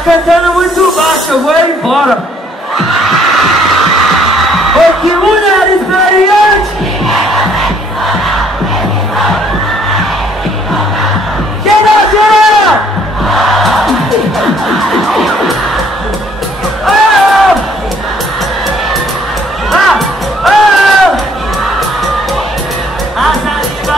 cantando muito baixo, eu vou embora. Ô, que mulher experiente! Quem não tira?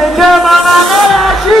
Você quer mamar Marachi?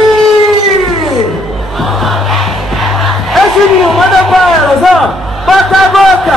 É Juninho, manda pra elas, ó. Bota a boca.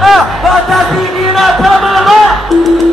Ah, bota as meninas pra mamar.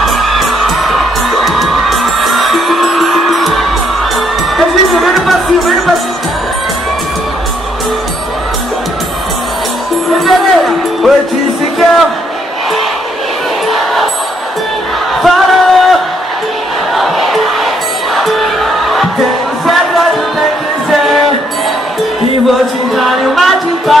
Tem segredo, tem que ser E vou te dar uma dica.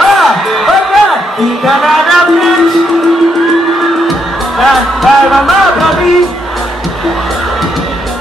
Ah, fica lá na frente. Vai, vai mamar pra mim.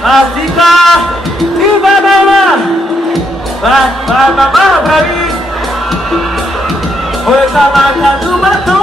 Vai ficar e vai mamar Vai, vai mamar pra mim. Oi, tá marcando batom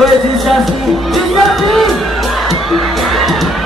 oi, disse assim, disse assim.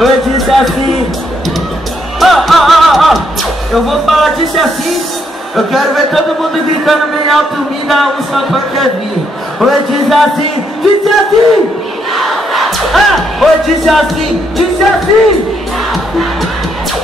Oi, disse assim. Ó, ó, ó, ó Eu vou falar disse assim. Eu quero ver todo mundo gritando bem alto, me dá um só pra quer vir. Oi, diz assim, disse assim. Ah, oi, disse assim, disse assim.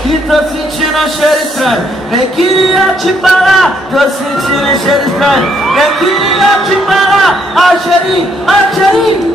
E tô sentindo um cheiro estranho. Nem queria te parar Tô sentindo um cheiro estranho. Nem queria te parar Ah, cheirinho, ah, cheirinho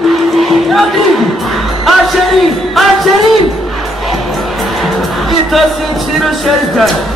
Eu digo Ah, cheirinho, ah, cheirinho E tô sentindo um cheiro estranho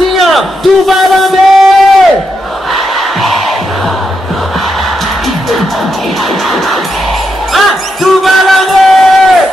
Assim ó, tu vai lamber Ah, tu vai lamber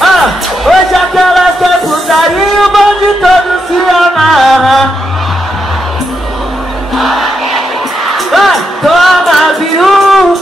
Ah, hoje aquela que é putaria, o bom de todos se amarra. Vai, toma, viu?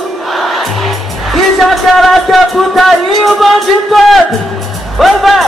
E já aquela que é putaria, o bom de todos. Oi, vai,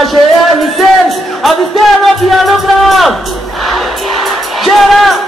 da GR6, Avistela Piano Brown. Geral.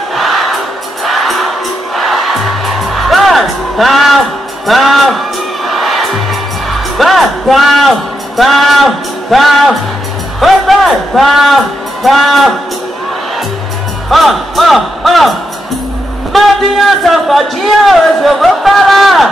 Vai, vai, vai, Vai, vai, vai, vai, Vai, vai, Vai! Vai! Ó, ó, ó. Novinha safadinha, hoje eu vou parar.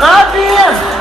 Novinha!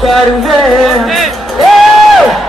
Quero ver. Eu.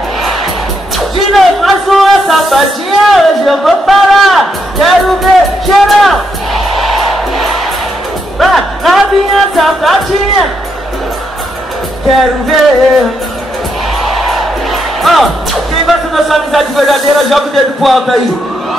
De novo sua safadinha, hoje eu vou falar. Quero ver geral. Ah, novinha safadinha. Quero ver. Ó, quem gosta da sua amizade verdadeira, joga o dedo pro alto aí.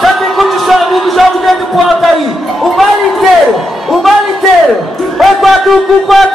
Só quem curte seu amigo, joga o dedo pro alto aí. O baile inteiro, o baile inteiro. É 4 com 4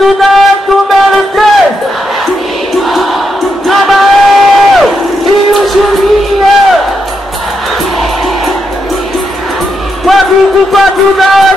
com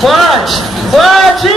pode, pode!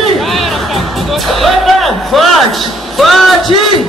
Pode, pode!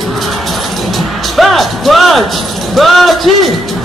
Pode, pode!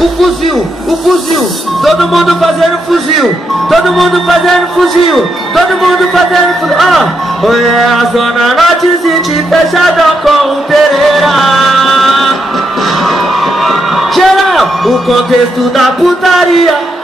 O fuzil, o fuzil, todo mundo fazendo fuzil, todo mundo fazendo fuzil, todo mundo fazendo fuzil. Ah, é a zona norte city fechadão com o Pereira. Geral, o contexto da putaria.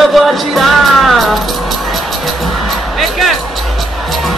Eu vou atirar.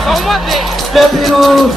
Só uma vez. Meu peru,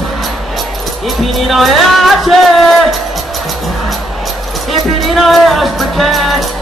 empine não reage. Empine não reage porque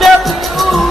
meu peru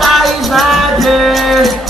tá slide.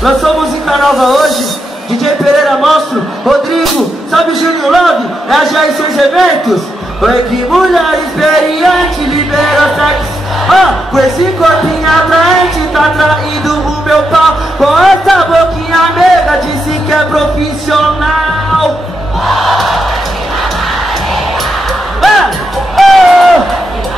Lançou música nova hoje. DJ Pereira Monstro, Rodrigo, sabe Júnior Love? É a GR6 Eventos. Foi que mulher experiente libera sexo ah, com esse corpinho atraente tá traindo o meu pau. Com essa boquinha mega disse que é profissional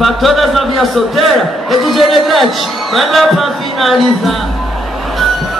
Pra todas as novinhas solteiras, é DJ Negrete, manda pra finalizar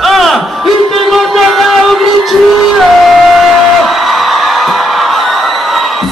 Ah, e vai pegar o gritinho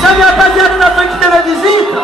Sabe a rapaziada da frente teve visita?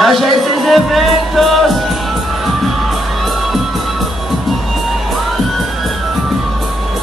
A esses Eventos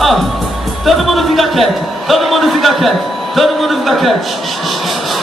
oh, todo mundo fica quieto, todo mundo fica quieto Todo mundo fica quieto.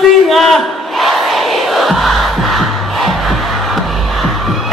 Prepara a novinha.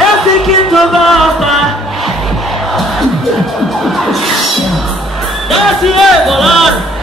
Eu sei que tu gosta. Desce rebolando.